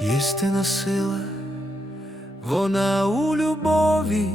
Істина сила, вона у любові,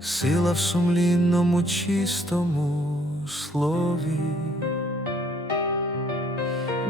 сила в сумлінному чистому слові.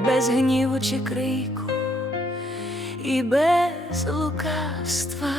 без гніву чи крику і без лукавства.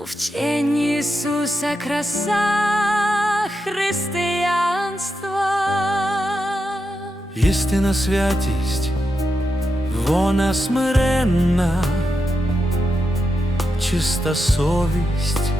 У вченні Ісуса краса християнства. Істина святість, вона смиренна, чиста совість,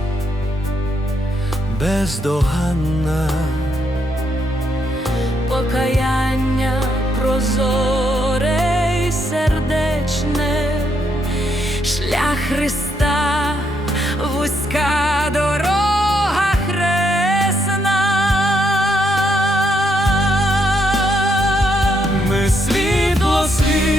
бездоганна. Покаяння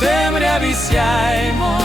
темряві сяймо,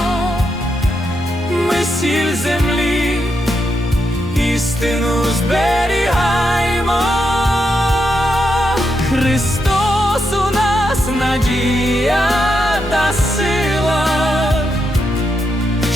ми сіль землі, істину зберігаймо. Христос у нас надія та сила,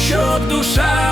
щоб душа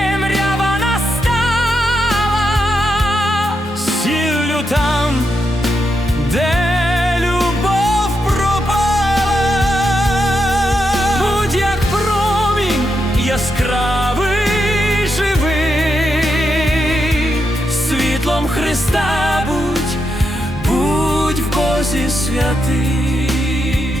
Святий.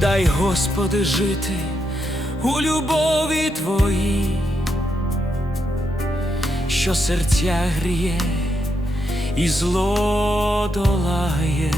Дай, Господи, жити у любові Твоїй, що серця гріє і зло долає,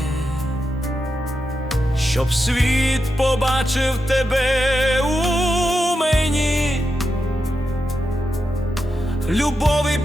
щоб світ побачив тебе у мені, любов і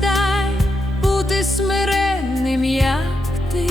Дай бути смиренним, як ти,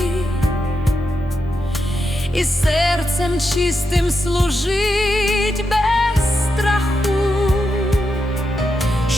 і серцем чистим служить без страху.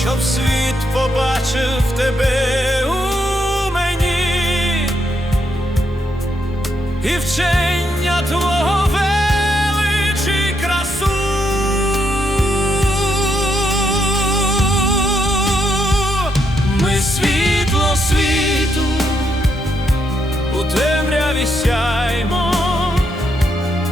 щоб світ побачив тебе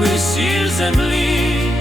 ми сіль землі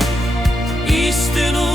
істину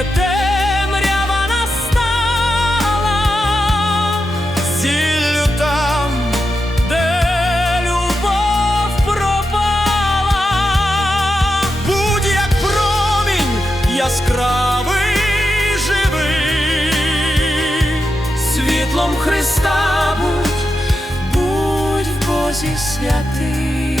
Бозі святий.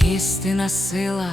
Істина сила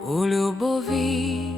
у любові,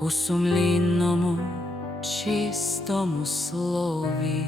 у сумлінному чистому слові.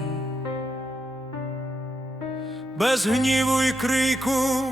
без гніву і крику,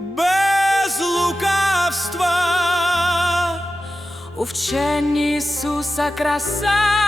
без лукавства, У вченні Ісуса краса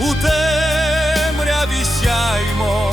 у темряві сяймо,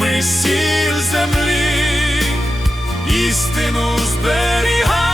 ми сіль землі, істину зберігаймо.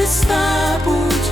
Христа будь,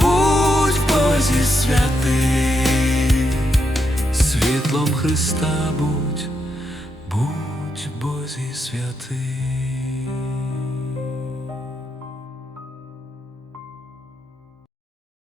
будь в Бозі святий, світлом Христа будь, будь в Бозі святий.